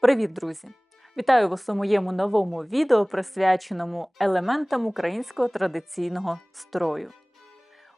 Привіт, друзі! Вітаю вас у моєму новому відео, присвяченому елементам українського традиційного строю.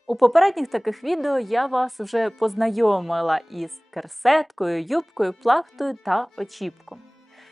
У попередніх таких відео я вас вже познайомила із керсеткою, юбкою, плахтою та очіпком.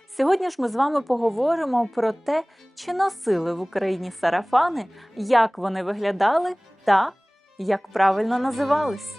Сьогодні ж ми з вами поговоримо про те, чи носили в Україні сарафани, як вони виглядали та як правильно називались.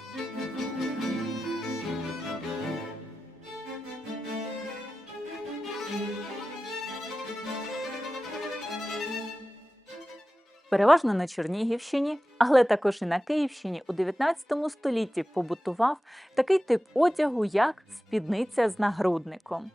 Переважно на Чернігівщині, але також і на Київщині у 19 столітті побутував такий тип одягу, як спідниця з нагрудником.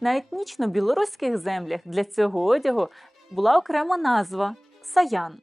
На етнічно-білоруських землях для цього одягу була окрема назва саян.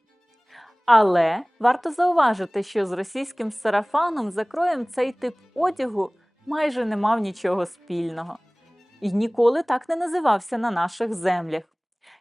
Але варто зауважити, що з російським сарафаном за кроєм цей тип одягу майже не мав нічого спільного і ніколи так не називався на наших землях.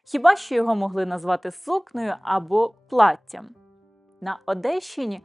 Хіба що його могли назвати сукнею або платтям. На Одещині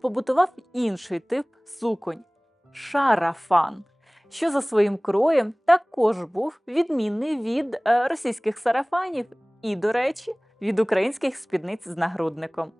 побутував інший тип суконь шарафан, що за своїм кроєм також був відмінний від е, російських сарафанів і, до речі, від українських спідниць з нагрудником.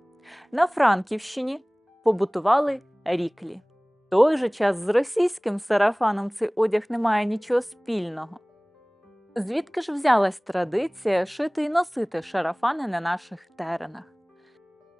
На Франківщині побутували ріклі. В той же час з російським сарафаном цей одяг не має нічого спільного. Звідки ж взялась традиція шити і носити шарафани на наших теренах?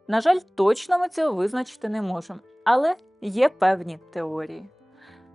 На жаль, точно ми цього визначити не можемо, але є певні теорії.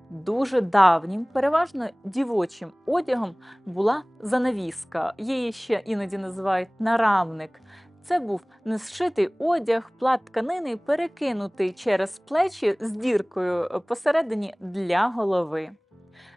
Дуже давнім, переважно дівочим одягом була занавіска, її ще іноді називають нарамник. Це був несшитий одяг, плат тканини, перекинутий через плечі з діркою посередині для голови.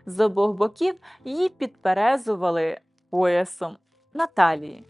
З обох боків її підперезували поясом на талії.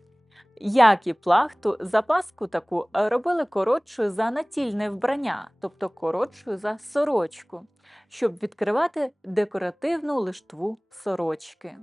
Як і плахту, запаску таку робили коротшою за натільне вбрання, тобто коротшою за сорочку, щоб відкривати декоративну лиштву сорочки.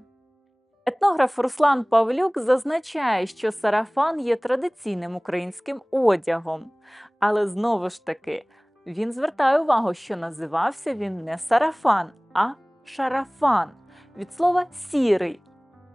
Етнограф Руслан Павлюк зазначає, що сарафан є традиційним українським одягом, але знову ж таки він звертає увагу, що називався він не сарафан, а шарафан від слова сірий.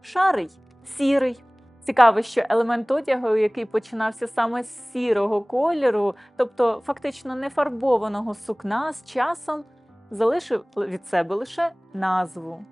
Шарий сірий. Цікаво, що елемент одягу, який починався саме з сірого кольору, тобто фактично нефарбованого сукна, з часом залишив від себе лише назву.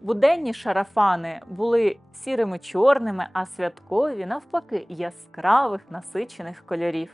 Буденні шарафани були сірими чорними, а святкові, навпаки, яскравих насичених кольорів.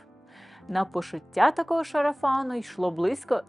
На пошиття такого шарафану йшло близько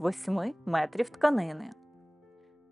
6-8 метрів тканини.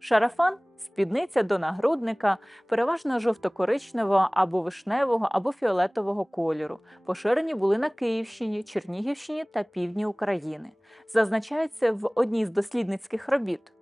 Шарафан спідниця до нагрудника, переважно жовто-коричневого або вишневого або фіолетового кольору. Поширені були на Київщині, Чернігівщині та півдні України. Зазначається в одній з дослідницьких робіт.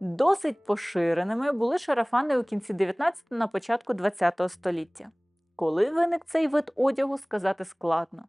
Досить поширеними були шарафани у кінці 19 на початку 20 століття. Коли виник цей вид одягу, сказати складно.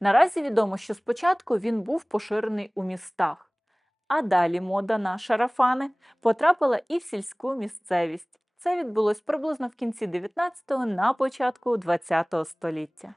Наразі відомо, що спочатку він був поширений у містах. А далі мода на шарафани потрапила і в сільську місцевість. Це відбулось приблизно в кінці 19-го на початку 20-го століття.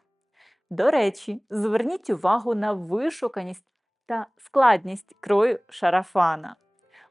До речі, зверніть увагу на вишуканість та складність крою шарафана.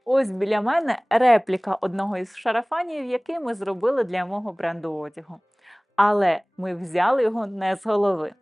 Ось біля мене репліка одного із шарафанів, який ми зробили для мого бренду одягу. Але ми взяли його не з голови.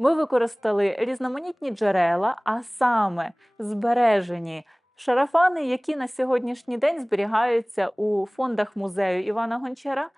Ми використали різноманітні джерела, а саме збережені Шарафани, які на сьогоднішній день зберігаються у фондах музею Івана Гончара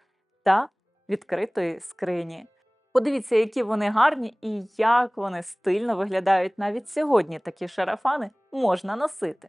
та відкритої скрині. Подивіться, які вони гарні і як вони стильно виглядають навіть сьогодні. Такі шарафани можна носити.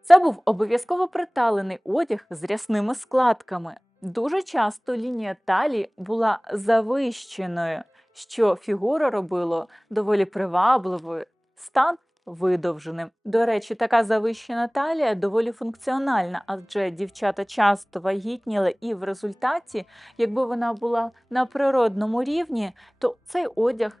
Це був обов'язково приталений одяг з рясними складками. Дуже часто лінія талії була завищеною, що фігура робило доволі привабливою. Стан видовженим. До речі, така завищена талія доволі функціональна, адже дівчата часто вагітніли, і в результаті, якби вона була на природному рівні, то цей одяг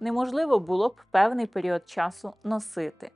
неможливо було б певний період часу носити.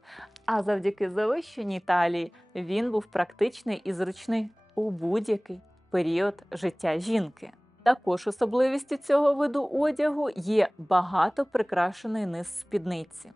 А завдяки завищеній талії він був практичний і зручний у будь-який період життя жінки. Також особливістю цього виду одягу є багато прикрашений низ спідниці.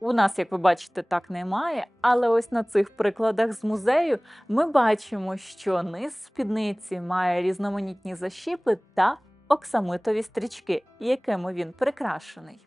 У нас, як ви бачите, так немає, але ось на цих прикладах з музею ми бачимо, що низ спідниці має різноманітні защіпи та оксамитові стрічки, якими він прикрашений.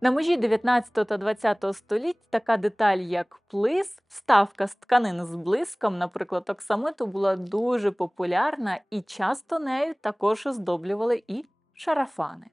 На межі 19 та 20 століть така деталь, як плис, вставка з тканин з блиском, наприклад, оксамиту, була дуже популярна і часто нею також оздоблювали і шарафани.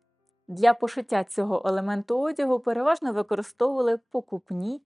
Для пошиття цього елементу одягу переважно використовували покупні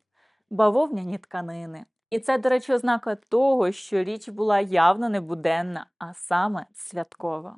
бавовняні тканини. І це, до речі, ознака того, що річ була явно не буденна, а саме святкова.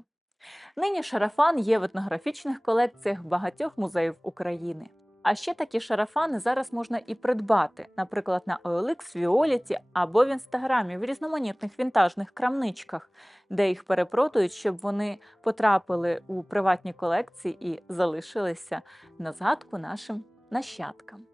Нині шарафан є в етнографічних колекціях багатьох музеїв України. А ще такі шарафани зараз можна і придбати, наприклад, на OLX, Віоліті або в інстаграмі в різноманітних вінтажних крамничках, де їх перепродують, щоб вони потрапили у приватні колекції і залишилися на згадку нашим нащадкам.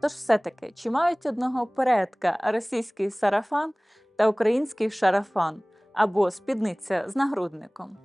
Тож все-таки, чи мають одного передка російський сарафан та український шарафан або спідниця з нагрудником?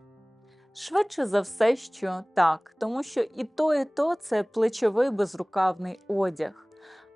Швидше за все, що так, тому що і то, і то це плечовий безрукавний одяг.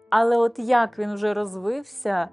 Але от як він вже розвився,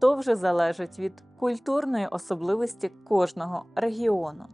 то вже залежить від культурної особливості кожного регіону.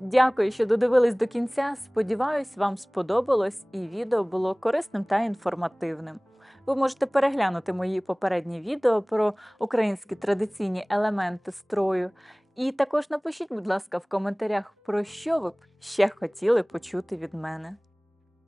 Дякую, що додивились до кінця. Сподіваюсь, вам сподобалось і відео було корисним та інформативним. Ви можете переглянути мої попередні відео про українські традиційні елементи строю. І також напишіть, будь ласка, в коментарях, про що ви б ще хотіли почути від мене.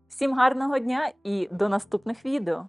Всім гарного дня і до наступних відео!